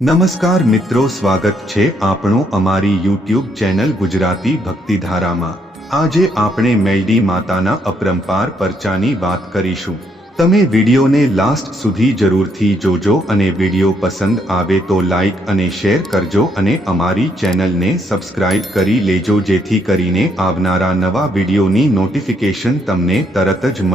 નમસ્કાર મિત્રો, સ્વાગત છે આપણું અમારી યુટ્યુબ ચેનલ ગુજરાતી ભક્તિધારામાં. આજે આપણે મેલડી માતાના અપરંપાર પરચાની વાત કરીશું. તમે વિડીયોને લાસ્ટ સુધી જરૂરથી જોજો અને વીડિયો પસંદ આવે તો લાઈક અને શેર કરજો અને અમારી ચેનલને સબસ્ક્રાઇબ કરી લેજો, જેથી કરીને આવનારા નવા વિડીયોની નોટિફિકેશન તમને તરત જ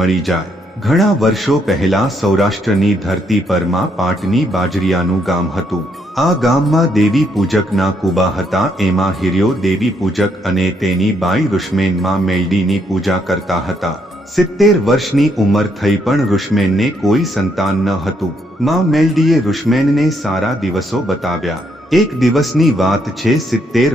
મળી જાય. ઘણા વર્ષો પહેલા સૌરાષ્ટ્રની ધરતી પરમાં પાટની બાજરીયાનું ગામ હતું. આ ગામમાં દેવી પૂજકના કુબા હતા, એમાં હિર્યો દેવી પૂજક અને તેની બાઈ ઋષ્મેનમાં મેલડીની પૂજા કરતા હતા. સિત્તેર વર્ષની ઉંમર થઈ પણ ઋષ્મેનને કોઈ સંતાન ન હતું. માં મેલડીએ ઋષ્મેનને સારા દિવસો બતાવ્યા. એક દિવસની વાત છે, સિત્તેર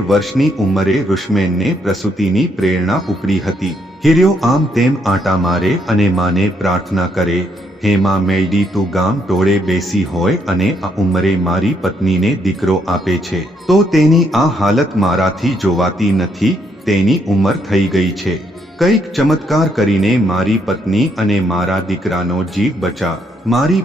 વર્ષની ઉંમરે ઋષ્મેનને પ્રસૂતિની પ્રેરણા ઉપડી હતી. હિર્યો આમ તેમ આટા મારે અને માને પ્રાર્થના કરે, હે માં મેલડી, તું ગામ ટોળે બેસી હોય અને આ ઉંમરે મારી પત્નીને દીકરો આપે છે. તો તેની આ હાલત મારાથી જોવાતી નથી, તેની ઉંમર થઈ ગઈ છે. કંઈક ચમત્કાર કરીને મારી પત્ની અને મારા દીકરાનો જીવ બચાવ મારી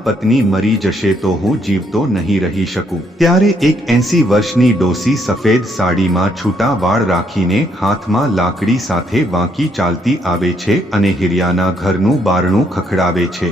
પત્ની મરી જશે તો હું જીવતો નહીં રહી શકું. ત્યારે એક એંસી વર્ષની ડોસી સફેદ સાડીમાં છૂટા વાળ રાખીને હાથમાં લાકડી સાથે વાંકી ચાલતી આવે છે અને હિરિયાના ઘરનું બારણું ખખડાવે છે.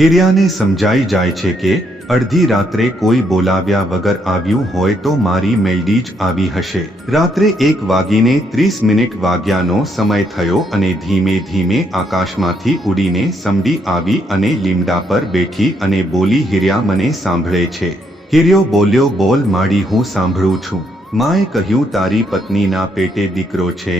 હિરિયાને સમજાઈ જાય છે કે અડધી રાત્રે કોઈ બોલાવ્યા વગર આવ્યું હોય તો મારી મેલડી જ આવી હશે. રાત્રે એક વાગીને ત્રીસ મિનિટ વાગ્યાનો સમય થયો અને ધીમે ધીમે આકાશમાંથી ઉડીને સમડી આવી અને લીમડા પર બેઠી અને બોલી, હિર્યા, મને સાંભળે છે. હિર્યો બોલ્યો, બોલ, માડી, હું સાંભળું છું. માએ કહ્યું, તારી પત્નીના પેટે દીકરો છે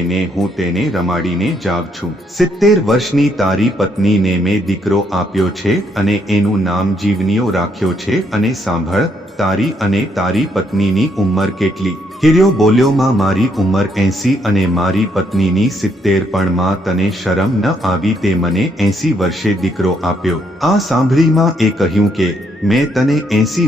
ને હું તેને રમાડીને જાવ છું. સિત્તેર વર્ષની તારી પત્નીને મેં દીકરો આપ્યો છે અને એનું નામ જીવનીઓ રાખ્યો છે અને સાંભળ, તારી અને તારી પત્નીની ઉંમર કેટલી? હિર્યો બોલ્યો માં મારી ઉંમર એંસી અને મારી પત્નીની સિત્તેર, પણ માં તને શરમ ન આવી તે મને એંસી વર્ષે દીકરો આપ્યો. આ સાંભળીમાં એ કહ્યું કે, મેં તને એંસી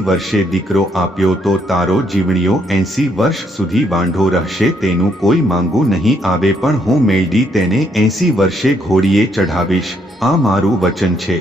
વર્ષે દીકરો આપ્યો તો તારો જીવણીઓ એંસી વર્ષ સુધી વાંઢો રહેશે, તેનું કોઈ માંગુ નહીં આવે, પણ હું મેળડી તેને એંસી વર્ષે ઘોડીએ ચઢાવીશ. આ મારું વચન છે.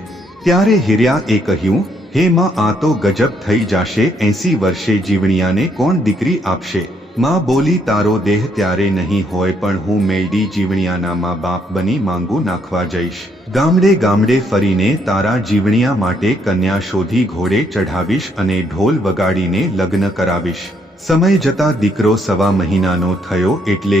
ત્યારે હિર્યા એ કહ્યું, હે માં, આ તો ગજબ થઈ જશે, એંસી વર્ષે જીવણિયાને કોણ દીકરી આપશે? માં બોલી, તારો દેહ ત્યારે નહીં હોય, પણ હું મેલડી જીવણિયાના માં બાપ બની માંગુ નાખવા જઈશ. ગામડે ગામડે ફરીને તારા જીવણિયા માટે કન્યા શોધી ઘોડે ચઢાવીશ અને ઢોલ વગાડીને લગ્ન કરાવીશ. સમય જતા દીકરો સવા મહિનાનો થયો એટલે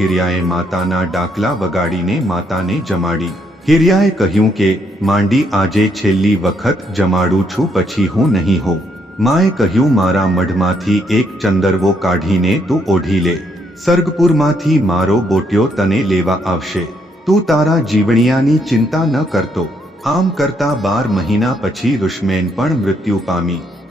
હિરિયાએ માતાના ડાકલા વગાડીને માતાને જમાડી. હિરિયાએ કહ્યું કે, માંડી, આજે છેલ્લી વખત જમાડું છું, પછી હું નહીં હોઉં. માએ કહ્યું, મારા મઢમાંથી એક ચંદરવો કાઢીને તું ઓઢી લે. સર્ગપુરમાંથી મારો બોટ્યો તને લેવા આવશે. તું તારા જીવણિયાની ચિંતા ન કરતો. આમ કરતા બાર મહિના પછી ઋષમેન પણ મૃત્યુ પામી.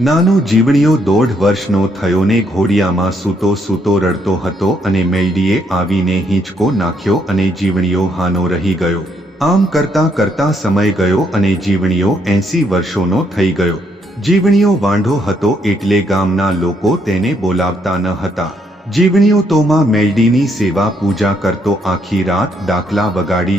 નાનો જીવણીઓ દોઢ વર્ષનો થયો ને ઘોડિયામાં સૂતો સૂતો રડતો હતો અને મેલડીએ આવીને હિંચકો નાખ્યો અને જીવણીઓ હાનો રહી ગયો. આમ કરતા કરતા સમય ગયો અને જીવણીઓ એંસી વર્ષોનો થઈ ગયો. જીવણીઓ વાંઢો હતો એટલે ગામના લોકો તેને બોલાવતા ન હતા. જીવણીઓ તોમાં મેલડીની સેવા પૂજા કરતો આખી રાત, દાખલા વગાડી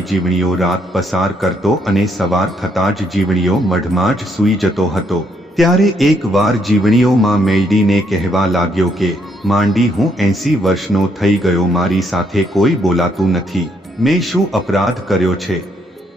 જીવણીઓ રાત પસાર કરતો અને સવાર થતાં જ જીવણીઓ મઢમાં જ સૂઈ જતો હતો. ત્યારે એક વાર જીવણીઓમાં મેલડીને કહેવા લાગ્યો કે, માંડી, હું એંસી વર્ષનો થઈ ગયો, મારી સાથે કોઈ બોલાતું નથી. મેં શું અપરાધ કર્યો છે?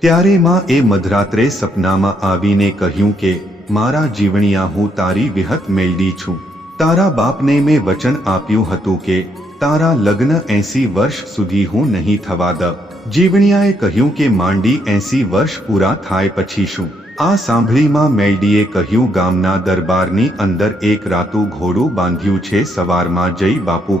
ત્યારે માં એ મધરાત્રે સપનામાં આવીને કહ્યું કે મારા જીવણિયા હું તારી વિહત મેળવી છું. તારા બાપને મેં વચન આપ્યું હતું કે, તારા લગ્ન એંસી વર્ષ સુધી હું નહીં થવા દ. જીવણિયાએ કહ્યું કે માંડી એંસી વર્ષ પૂરા થાય પછી શું? આ સાંભળીમાં મેલડીએ કહ્યું, ગામના દરબારની અંદર એક રાતું ઘોડું બાંધ્યું છે, સવારમાં જઈ બાપુ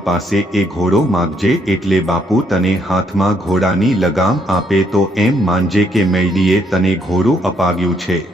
પાસે એ ઘોડો માગજે, એટલે બાપુ તને હાથમાં ઘોડાની લગામ આપે તો એમ માનજે કે મેલડીએ તને ઘોડું અપાવ્યું છે.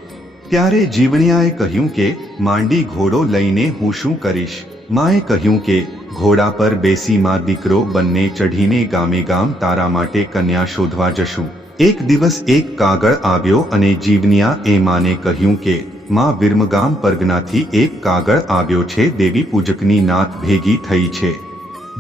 ત્યારે જીવણિયાએ કહ્યું કે, માંડી ઘોડો લઈને હું શું કરીશ? માએ કહ્યું કે, ઘોડા પર બેસી માં દીકરો બંને ચઢીને ગામે ગામ તારા માટે કન્યા શોધવા જશું. એક દિવસ એક કાગળ આવ્યો અને જીવનિયા એ માને કહ્યું કે, માં વિર્મગામ પરગનાથી એક કાગળ આવ્યો છે, દેવી પૂજકની નાત ભેગી થઈ છે,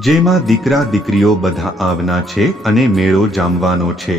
જેમાં દીકરા દીકરીઓ બધા આવના છે અને મેળો જામવાનો છે.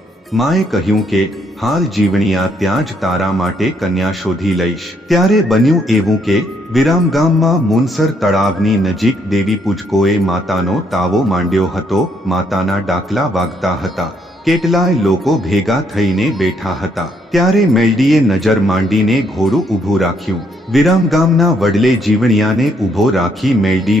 માએ કહ્યું કે હાલ જીવણીયા ત્યાં જ તારા માટે કન્યા શોધી લઈશ. ત્યારે બન્યું એવું કે વિરામગામમાં મુનસર તળાવની નજીક દેવી પૂજકોએ માતાનો તાવો માંડ્યો હતો, માતાના ડાકલા વાગતા હતા. કેટલાય લોકો ભેગા થઈને બેઠા હતા. ત્યારે મેલડીએ નજર માંડીને ઘોડું ઊભું રાખ્યું. વિરામગામના વડલે જીવણિયાને ઊભો રાખી મેલડી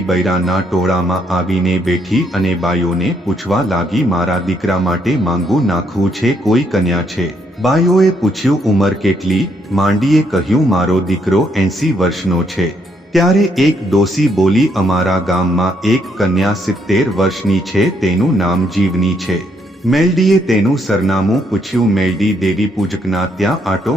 બૈરાના ટોળામાં આવીને બેઠી અને બાઈઓને પૂછવા લાગી, મારા દીકરા માટે માંગુ નાખવું છે, કોઈ કન્યા છે? બાઈઓએ પૂછ્યું, ઉંમર કેટલી? માંડીએ કહ્યું, મારો દીકરો એંસી વર્ષનો છે. ત્યારે એક ડોસી બોલી, અમારા ગામમાં એક કન્યા સિત્તેર વર્ષની છે, તેનું નામ જીવની છે. મેલડીએ તેનું સરનામું પૂછ્યું, મેલડી દેવી પૂજકના ત્યાં આટો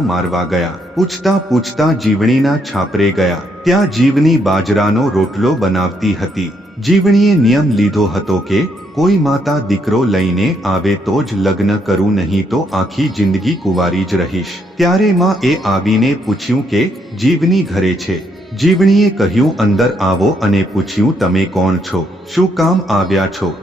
મારવા ગયા. પૂછતા પૂછતા જીવણીના છાપરે ગયા. ત્યાં જીવની બાજરાનો રોટલો બનાવતી હતી. જીવણીએ નિયમ લીધો હતો કે કોઈ માતા દીકરો લઈને આવે તો જ લગ્ન કરું, નહીં તો આખી જિંદગી કુંવારી જ રહીશ. ત્યારે માં એ આવીને પૂછ્યું કે, જીવની ઘરે છે? જીવણીએ કહ્યું, અંદર આવો અને પૂછ્યું, તમે કોણ છો? શું કામ આવ્યા છો?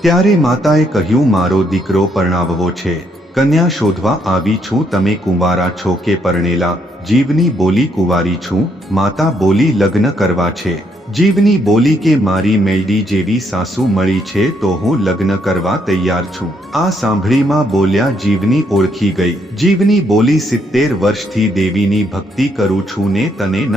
ત્યારે માતાએ કહ્યું, મારો દીકરો પરણાવવો છે. કન્યા શોધવા આવી છું, તમે કુંવારા છો કે પરણેલા? જીવની બોલી કુંવારી છું, માતા બોલી લગ્ન કરવા છે. જીવની બોલી કે મારી મેલડી જેવી સાસુ મળી છે તો હું લગ્ન કરવા તૈયાર છું. આ સાંભળીમાં બોલ્યા જીવની ઓળખી ગઈ. જીવની બોલી સિત્તેર વર્ષથી દેવીની ભક્તિ કરું છું ને તને ન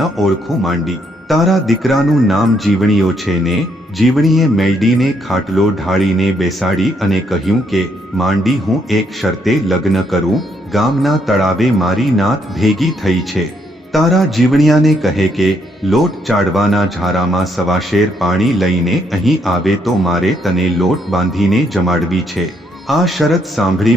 ઓળખું માંડી. તારા દીકરાનું નામ જીવણીઓ છે ને? જીવણીએ મેલડીને ખાટલો ઢાળીને બેસાડી અને કહ્યું કે, માંડી, હું એક શરતે લગ્ન કરું. ગામના તળાવે મારી નાત ભેગી થઈ છે. તારા જીવણિયાને કહે કે લોટ ચાડવાના ઝારામાં સવાશેર પાણી લઈને અહીં આવે તો મારે તને લોટ બાંધીને જમાડવી છે. આ શરત સાંભળી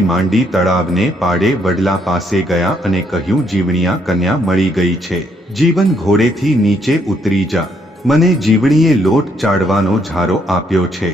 માંડી તળાવને પાડે વડલા પાસે ગયા અને કહ્યું, જીવણિયા કન્યા મળી ગઈ છે. જીવન ઘોડેથી નીચે ઉતરી જા. મને જીવણીએ લોટ ચાડવાનો ઝારો આપ્યો છે.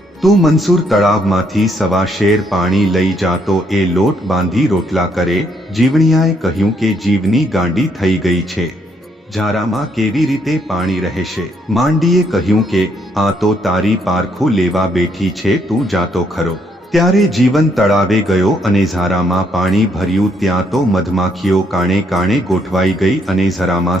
તું મનસુર તળાવમાંથી સવા શેર પાણી લઈ જાતો એ લોટ બાંધી રોટલા કરે. જીવણિયાએ કહ્યું કે જીવની ગાંડી થઈ ગઈ છે. ઝારામાં કેવી રીતે પાણી રહેશે? માંડીએ કહ્યું કે, આ તો તારી પારખું લેવા બેઠી છે, તું જાતો ખરો. ત્યારે જીવન તળાવે ગયો અને ઝારામાં પાણી ભર્યું, ત્યાં તો મધમાખીઓ કાણે કાણે ગોઠવાઈ ગઈ અને ઝરામાં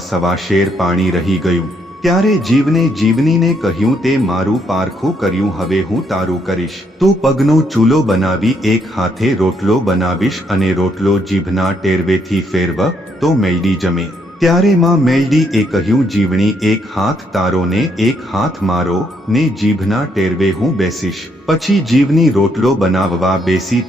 સવા શેર પાણી રહી ગયું. ત્યારે જીવને જીવનીને કહ્યું, તે મારું પારખું કર્યું, હવે હું તારું કરીશ. તું પગનો ચૂલો બનાવી, એક હાથે રોટલો બનાવીશ અને રોટલો જીભના ટેરવેથી ફેરવ, તો મેલડી જમે. ત્યારે માં મેલડી એ કહ્યું, જીવણી, એક હાથ તારો ને એક હાથ મારો, ને જીભના ટેરવે હું બેસીશ. પછી જીવની રોટલો બનાવવા બેસી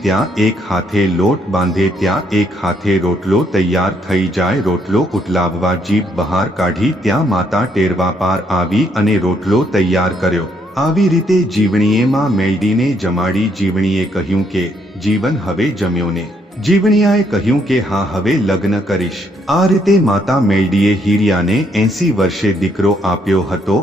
ત્યાં એક હાથે લોટ બાંધે, ત્યાં એક હાથે રોટલો તૈયાર થઈ જાય. રોટલો ઉટલાવવા જીભ બહાર કાઢી, ત્યાં માતા ટેરવા પાર આવી અને રોટલો તૈયાર કર્યો. આવી રીતે જીવણીએ માં મેલડીને જમાડી, જીવણીએ કહ્યું કે, જીવન હવે જમ્યો ને જીવણિયાએ કહ્યું કે, હા, હવે લગ્ન કરીશ. આ રીતે માતા મેલડીએ હીરિયાને એંસી વર્ષે દીકરો આપ્યો હતો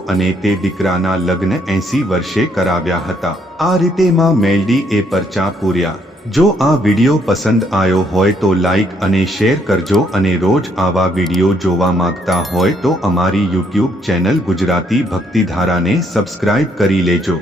અને તે દીકરાના લગ્ન એંસી વર્ષે કરાવ્યા હતા. આ રીતે માં મેલડી એ પરચા પૂર્યા. જો આ વીડિયો પસંદ આવ્યો હોય તો લાઈક અને શેર કરજો અને રોજ આવા વીડિયો જોવા માંગતા હોય તો અમારી યુટ્યુબ ચેનલ ગુજરાતી ભક્તિધારાને સબસ્ક્રાઇબ કરી લેજો.